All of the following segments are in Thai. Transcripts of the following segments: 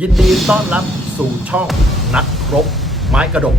ยินดีต้อนรับสู่ช่องนักรบไม้กระดก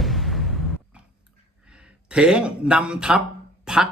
เทงนำทัพพัก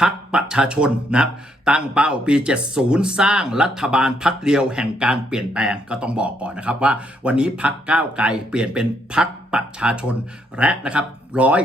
พักประชาชนนะครับตั้งเป้าปี 70 สร้างรัฐบาลพักเดียวแห่งการเปลี่ยนแปลงก็ต้องบอกก่อนนะครับว่าวันนี้พักก้าวไกลเปลี่ยนเป็นพักประชาชน และนะครับ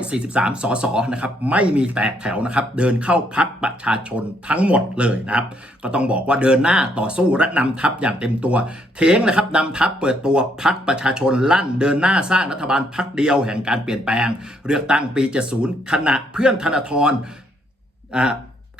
143 สสนะครับไม่มีแตกแถวนะครับเดินเข้าพักประชาชนทั้งหมดเลยนะครับก็ต้องบอกว่าเดินหน้าต่อสู้และนำทัพอย่างเต็มตัว เทงนะครับนำทัพเปิดตัวพักประชาชนลั่น เดินหน้าสร้างรัฐบาลพักเดียวแห่งการเปลี่ยนแปลง เลือกตั้งปี 70 ขณะเพื่อนธนาธร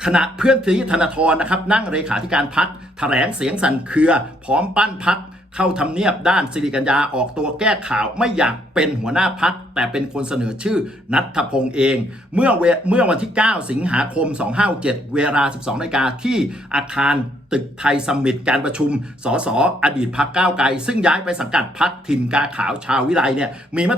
คณะเพื่อนทีธนาธรนะครับ นั่งเลขาธิการพักแถลงเสียงสั่นเครือ พร้อมปั้นพัก เข้าทำเนียบด้านสิริกัญญาออกตัวแก้ข่าวไม่อยากเป็นหัวหน้าพัก แต่เป็นคนเสนอชื่อนัทพงษ์เอง เมื่อเวเมื่อวันที่ 9 สิงหาคม 257 เวลา 12นาฬิกาที่อาคารตึกไทยสมิตการประชุม สสอดีตพักก้าวไกล ซึ่งย้ายไปสังกัดพักถิ่นกาขาวชาววิไลเนี่ยมีม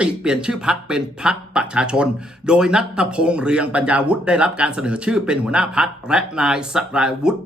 ติเปลี่ยนชื่อพักเป็นพักประชาชน โดยนัทพงษ์เรืองปัญญาวุฒิได้รับการเสนอชื่อเป็นหัวหน้าพักและนายสราวุฒิ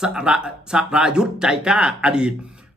สราสรายุทธใจกล้าอดีต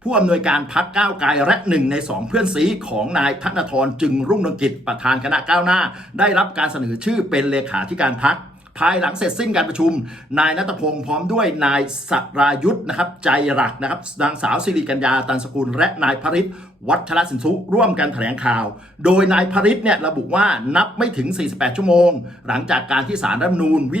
ผู้อำนวยการพักก้าวไกลและหนึ่งในสองเพื่อนสีของนายธนทรจึงรุ่งเรืองกิจประธานคณะก้าวหน้า ได้รับการเสนอชื่อเป็นเลขาธิการพักภายหลังเสร็จสิ้นการประชุม นายนัทพงศ์พร้อมด้วยนายสรายุทธนะครับใจรักนะครับนางสาวสิริกัญญาตันสกุลและนายพริศ วัชรสินทุร่วมกันแถลงข่าว โดยนายพริศเนี่ยระบุว่านับไม่ถึง 48 ชั่วโมง หลังจากการที่สารรัฐมนูญวิ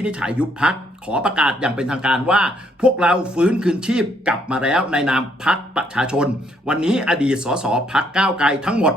นิจฉัยยุบพักขอประกาศอย่างเป็นทางการว่า พวกเราฟื้นคืนชีพกลับมาแล้วในนามพักประชาชน วันนี้อดีตสสพักก้าวไกลทั้งหมด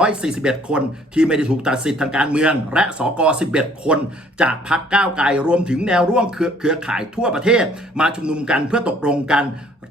141 คน ที่ไม่ได้ถูกตัดสิทธิ์ทางการเมือง และสก11 คน จากพักก้าวไกลรวมถึงแนวร่วมเครือเครือข่ายทั่วประเทศ มาชุมนุมกันเพื่อตกลงกัน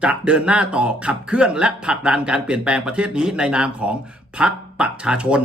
จะเดินหน้าต่อขับเคลื่อนและผลักดันการเปลี่ยนแปลงประเทศนี้ในนามของพักประชาชน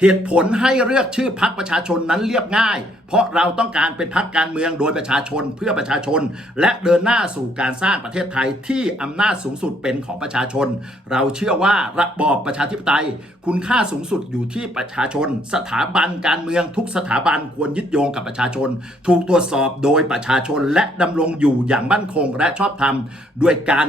เหตุผลให้เลือกชื่อพักประชาชนนั้นเรียบง่าย เพราะเราต้องการเป็นพักการเมืองโดยประชาชนเพื่อประชาชน และเดินหน้าสู่การสร้างประเทศไทยที่อำนาจสูงสุดเป็นของประชาชน เราเชื่อว่าระบอบประชาธิปไตย คุณค่าสูงสุดอยู่ที่ประชาชน สถาบันการเมืองทุกสถาบันควรยึดโยงกับประชาชน ถูกตรวจสอบโดยประชาชนและดำรงอยู่อย่างมั่นคงและชอบธรรมด้วยการ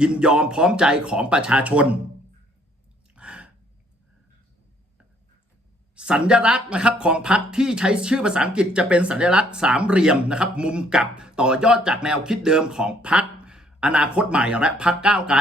ยินยอมพร้อมใจของประชาชน สัญลักษณ์นะครับของพรรคที่ใช้ชื่อภาษาอังกฤษจะเป็นสัญลักษณ์สามเหลี่ยมนะครับ มุมกลับต่อยอดจากแนวคิดเดิมของพรรคอนาคตใหม่และพรรคก้าวไกล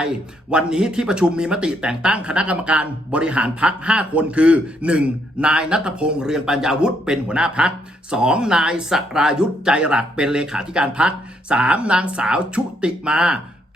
วันนี้ที่ประชุมมีมติแต่งตั้งคณะกรรมการบริหารพรรค5คนคือ 1. นายนัทพงษ์เรืองปัญญาวุฒิเป็นหัวหน้าพรรค 2. นายสรายุทธใจหลักเป็นเลขาธิการพรรค 3. นางสาวชุติมา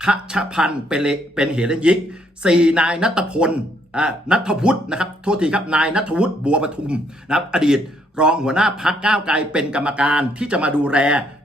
คชพันธ์เป็นเป็นเหรัญยิก 4. นายนัทพลอ่านัทวุฒินะครับโทษทีครับนายนัทวุฒิบัวปทุมนะครับอดีตรองหัวหน้าพักก้าวไกลเป็นกรรมการที่จะมาดูแล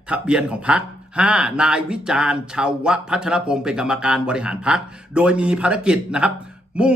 ทะเบียนของพัก 5. นายวิจารณ์ชาวพัฒนพงศ์เป็นกรรมการบริหารพัก โดยมีภารกิจนะครับ มุ่ง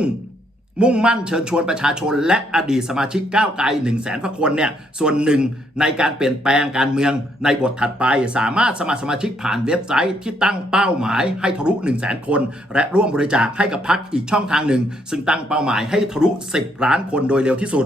มุ่งมั่นเชิญชวนประชาชน และอดีตสมาชิกก้าวไกล1 0 0 0 0แสนคนเนี่ยส่วนหนึ่งในการเปลี่ยนแปลงการเมืองในบทถัดไป สามารถสมัครสมาชิกผ่านเว็บไซต์ที่ตั้งเป้าหมายให้ทะลุ1 0 0 0 0แสนคน และร่วมบริจาคให้กับพักอีกช่องทางหนึ่ง ซึ่งตั้งเป้าหมายให้ทะลุ 10 ล้านคนโดยเร็วที่สุด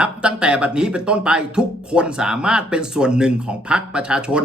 นับตั้งแต่บัดนี้เป็นต้นไปทุกคนสามารถเป็นส่วนหนึ่งของพักประชาชน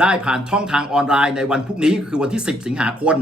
ได้ผ่านช่องทางออนไลน์ในวันพรุ่งนี้คือวันที่ 10 สิงหาคม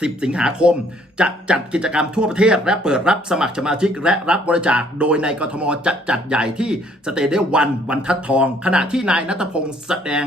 10 สิงหาคม จะจัดกิจกรรมทั่วประเทศ และเปิดรับสมัครสมาชิก และรับบริจาค โดยในกทมจะจัดใหญ่ที่สเตเดียมวันวันทัดทอง ขณะที่นายนัทพงศ์แสดง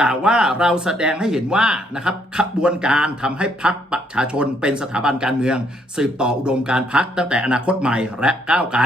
กล่าวว่าเราแสดงให้เห็นว่านะครับขบวนการทำให้พักประชาชนเป็นสถาบันการเมือง สืบต่ออุดมการพักตั้งแต่อนาคตใหม่และก้าวไกล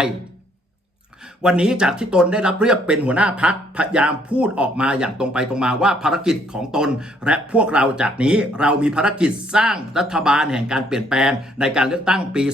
วันนี้จากที่ตนได้รับเลือกเป็นหัวหน้าพักพยายามพูดออกมาอย่างตรงไปตรงมาว่าภารกิจของตน และพวกเราจากนี้เรามีภารกิจสร้างรัฐบาลแห่งการเปลี่ยนแปลงในการเลือกตั้งปี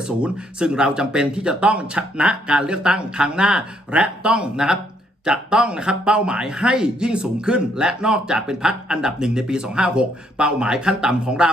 2570 ซึ่งเราจำเป็นที่จะต้องชนะการเลือกตั้งครั้งหน้า และต้องนะครับจะต้องนะครับเป้าหมายให้ยิ่งสูงขึ้น และนอกจากเป็นพักอันดับหนึ่งในปี 256 เป้าหมายขั้นต่ำของเรา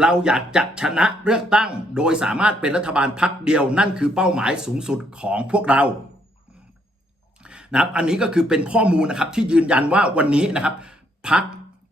เราอยากจะชนะเลือกตั้ง โดยสามารถเป็นรัฐบาลพักเดียว นั่นคือเป้าหมายสูงสุดของพวกเรานะครับ อันนี้ก็คือเป็นข้อมูลนะครับที่ยืนยันว่าวันนี้นะครับพัก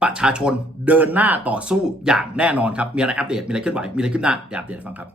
ประชาชนเดินหน้าต่อสู้อย่างแน่นอนครับ มีอะไรอัปเดต มีอะไรขึ้นไหว มีอะไรขึ้นหน้าเดี๋ยวอัปเดตฟังครับ